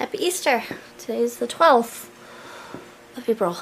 Happy Easter. Today is the 12th of April.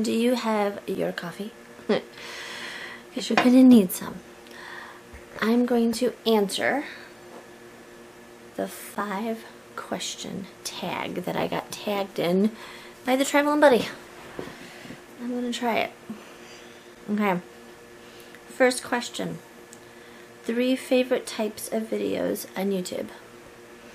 Do you have your coffee? Because you're going to need some. I'm going to answer the five question tag that I got tagged in by the Traveling Buddy. I'm going to try it. Okay. First question. Three favorite types of videos on YouTube.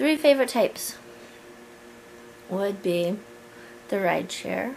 Three favorite types would be the ride share,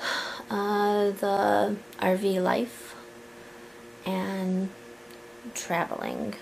uh, the RV life, and traveling.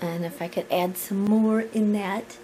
And if I could add some more in that,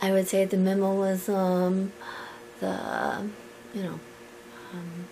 I would say the minimalism, the, you know, um,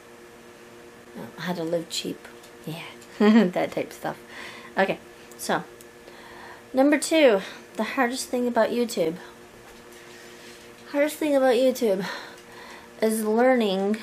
how to live cheap. Yeah, that type of stuff. Okay, so number two, the hardest thing about YouTube. Hardest thing about YouTube is learning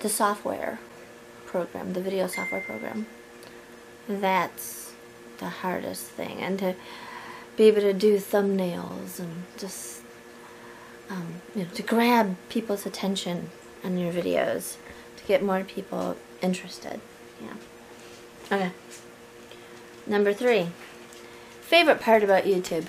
the software program, the video software program. That's the hardest thing. And to be able to do thumbnails and just, um, you know, to grab people's attention on your videos to get more people interested. Yeah. Okay. Number three. Favorite part about YouTube.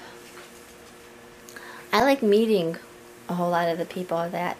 I like meeting a whole lot of the people that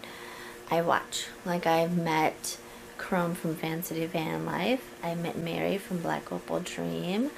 I watch. Like I've met Chrome from Van City Van Life. I met Mary from Black Opal Dream.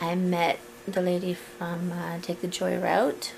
I met the lady from uh, Take the Joy Route.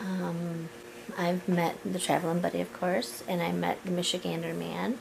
Um, I've met the Traveling Buddy, of course, and I met the Michigander Man,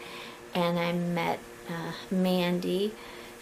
and I met uh, Mandy.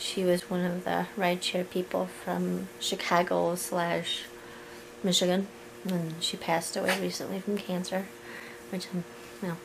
She was one of the rideshare people from Chicago slash Michigan, and she passed away recently from cancer, which I'm, you know,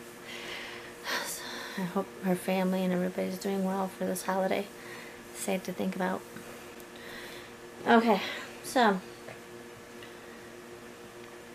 I hope her family and everybody's doing well for this holiday. Sad to think about. Okay, so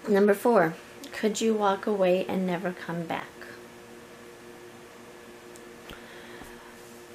number four, could you walk away and never come back?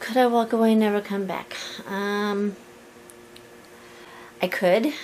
Could I walk away and never come back? Um, I could.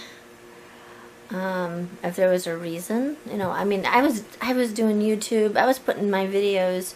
Um, if there was a reason, you know, I mean, I was I was doing YouTube. I was putting my videos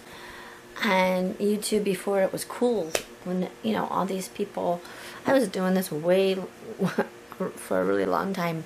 on YouTube before it was cool. When you know all these people, I was doing this way for a really long time.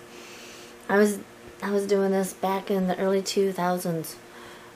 I was I was doing this back in the early 2000s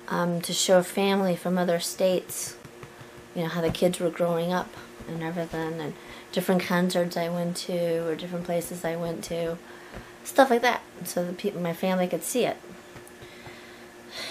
um, to show family from other states, you know, how the kids were growing up and everything, and different concerts I went to or different places I went to, stuff like that, so the people, my family could see it.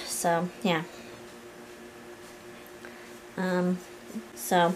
So yeah. Um, so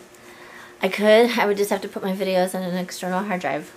I could, I would just have to put my videos on an external hard drive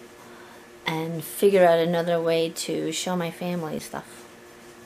and figure out another way to show my family stuff.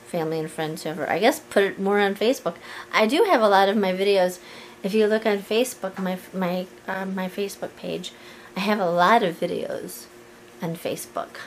Family and friends, whoever. I guess put it more on Facebook. I do have a lot of my videos. If you look on Facebook, my my uh, my Facebook page, I have a lot of videos on Facebook.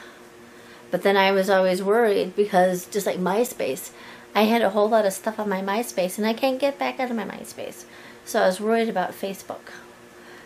But then I was always worried because just like MySpace, I had a whole lot of stuff on my MySpace and I can't get back out of my MySpace. So I was worried about Facebook.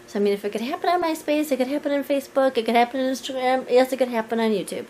So I mean, if it could happen on MySpace, it could happen on Facebook, it could happen on Instagram, yes, it could happen on YouTube.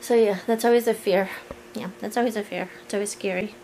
So yeah, that's always a fear. Yeah, that's always a fear. It's always scary.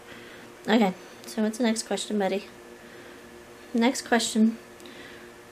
Okay, so what's the next question, buddy? Next question.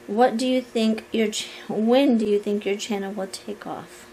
What do you think your when do you think your channel will take off?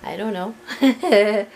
I don't know. I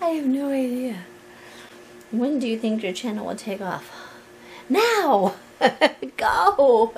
have no idea. When do you think your channel will take off? Now! Go!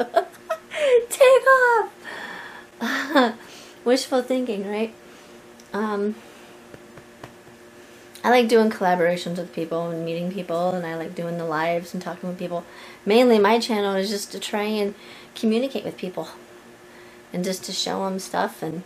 Take off! Wishful thinking, right? Um, I like doing collaborations with people and meeting people, and I like doing the lives and talking with people. Mainly, my channel is just to try and communicate with people and just to show them stuff. And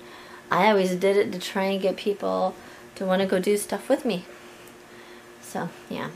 I always did it to try and get people to want to go do stuff with me. So, yeah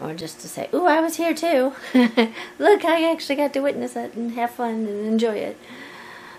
or just to say, "Ooh, I was here too. Look, I actually got to witness it and have fun and enjoy it."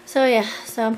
So yeah, so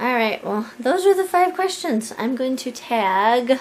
all right. Well, those are the five questions. I'm going to tag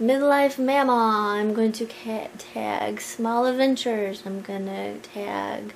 midlife mamaw. I'm going to tag small adventures. I'm gonna tag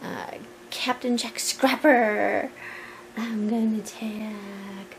uh, Captain Jack Scrapper. I'm gonna tag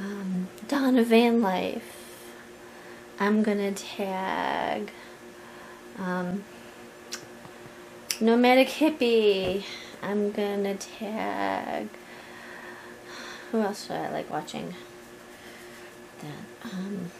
um, Dawn of Van Life. I'm gonna tag um, Nomadic Hippie. I'm gonna tag. Who else do I like watching? That um,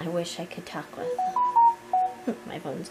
I wish I could talk with. My phone's.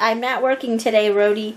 I'm not working today, Roadie.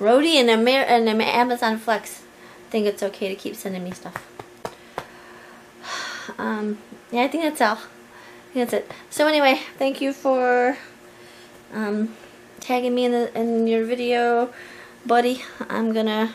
Roadie and, Amer and Amazon Flex think it's okay to keep sending me stuff. Um, yeah, I think that's all. I think that's it. So anyway, thank you for um, tagging me in, the, in your video, buddy. I'm gonna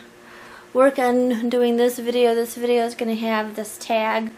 work on doing this video. This video is gonna have this tag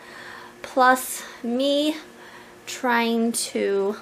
plus me trying to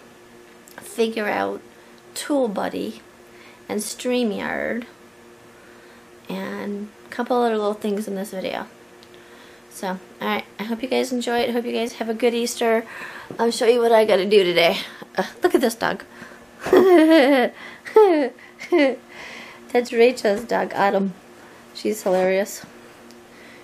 figure out TubeBuddy and StreamYard and a couple other little things in this video. So, alright, I hope you guys enjoy it. I hope you guys have a good Easter. I'll show you what I gotta do today. Uh, look at this dog. That's Rachel's dog, Autumn. She's hilarious.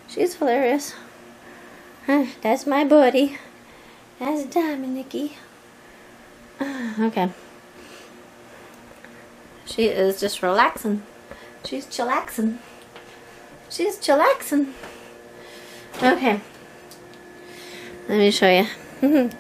She's hilarious. That's my buddy. That's Dominicky. Okay. She is just relaxing. She's chillaxing. She's chillaxing. Okay. Let me show you.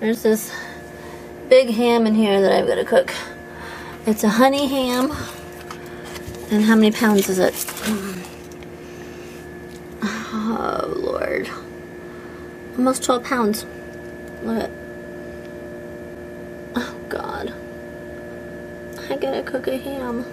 There's this big ham in here that I've got to cook. It's a honey ham. And how many pounds is it? Oh, Lord. Almost 12 pounds. Look at Oh, God. I gotta cook a ham.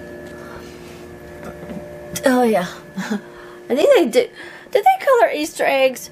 Oh, yeah. I think they did. Did they color Easter eggs?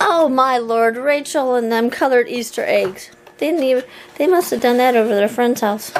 Oh, my Lord. Rachel and them colored Easter eggs. They didn't even, they must have done that over their friend's house.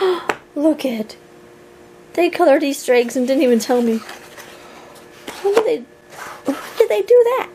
Look at. They colored Easter eggs and didn't even tell me. How did they, Why did they do that?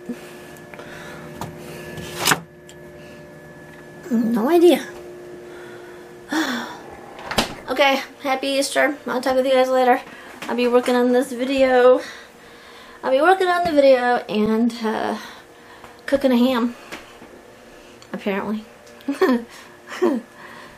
No idea. okay, happy Easter. I'll talk with you guys later. I'll be working on this video. I'll be working on the video and uh, cooking a ham. Apparently.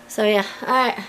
so yeah, alright.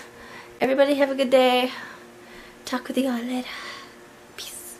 Everybody have a good day. Talk with you all later. Peace.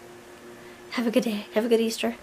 Have a good day. Have a good Easter.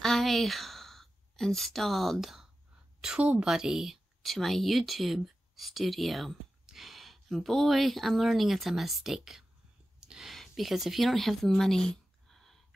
I installed TubeBuddy to my YouTube studio. And boy, I'm learning it's a mistake. Because if you don't have the money,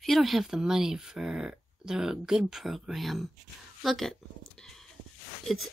if you don't have the money for the good program, look at it's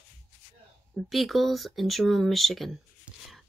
Beagles in Jerome, Michigan.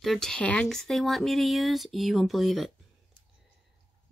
Their tags they want me to use, you won't believe it.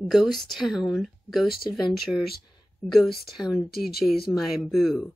Ghost Town, Ghost Adventures, Ghost Town DJs My Boo.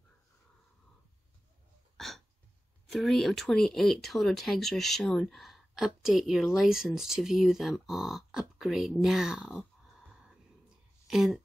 3 of 28 total tags are shown. Update your license to view them all. Upgrade now. And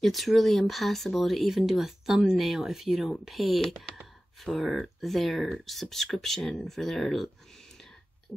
it's really impossible to even do a thumbnail if you don't pay for their subscription, for their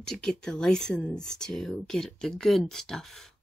to get the license to get the good stuff.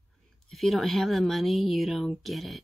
If you don't have the money, you don't get it.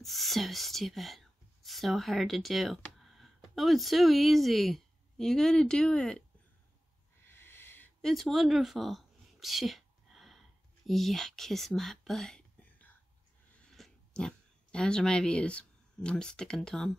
It's so stupid. so hard to do. Oh, it's so easy. You gotta do it. It's wonderful. Yeah, kiss my butt. Those are my views. I'm sticking to them.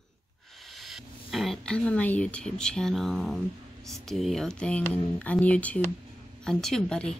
Alright, I'm on my YouTube channel, studio thing, and on YouTube, on TubeBuddy.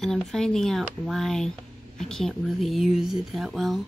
And I'm finding out why I can't really use it that well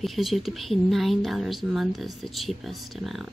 because you have to pay $9 a month is the cheapest amount,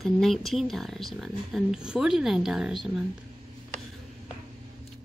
then $19 a month, then $49 a month.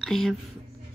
I have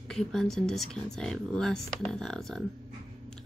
coupons and discounts. I have less than a thousand.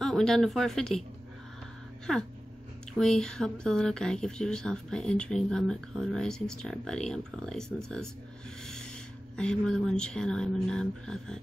Oh, it went down to 450 Huh. We help the little guy gift yourself by entering comment code Rising Star Buddy on pro licenses. I have more than one channel. I'm a non-profit.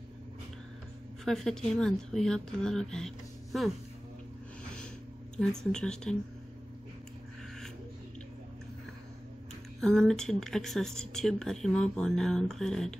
450 a month. We help the little guy. Hmm. That's interesting. Unlimited access to TubeBuddy Mobile now included.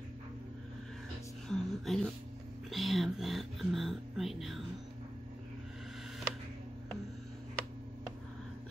Um, I don't have that amount right now.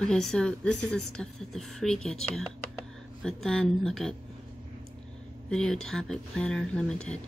Okay, so this is the stuff that the free gets you. But then look at Video Topic Planner Limited.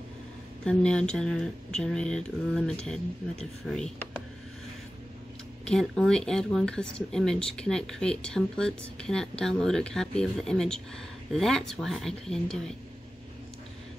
Thumbnail gener generated limited with the free. Can only add one custom image. Cannot create templates. Cannot download a copy of the image. That's why I couldn't do it.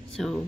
So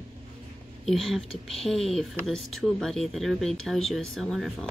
you have to pay for this tool buddy that everybody tells you is so wonderful.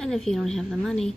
And if you don't have the money,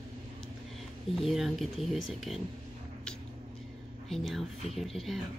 you don't get to use it good. I now figured it out.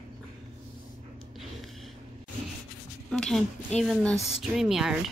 Okay, even the StreamYard.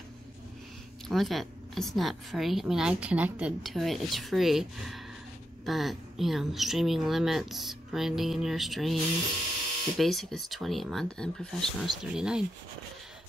Look at it's not free. I mean, I connected to it. It's free. But, you know, streaming limits, branding in your streams. The basic is 20 a month and professional is 39.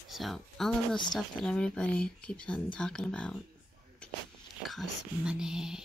So, all of the stuff that everybody keeps on talking about costs money.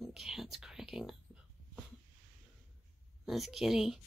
The cat's cracking up. That's kitty.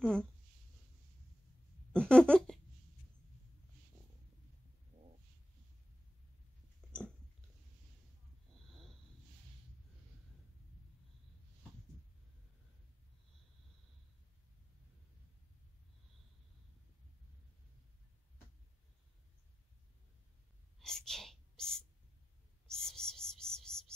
Hmm.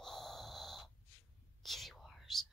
Oh, kitty wars.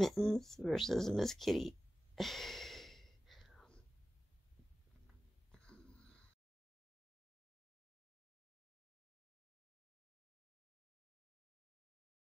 Mittens versus Miss Kitty.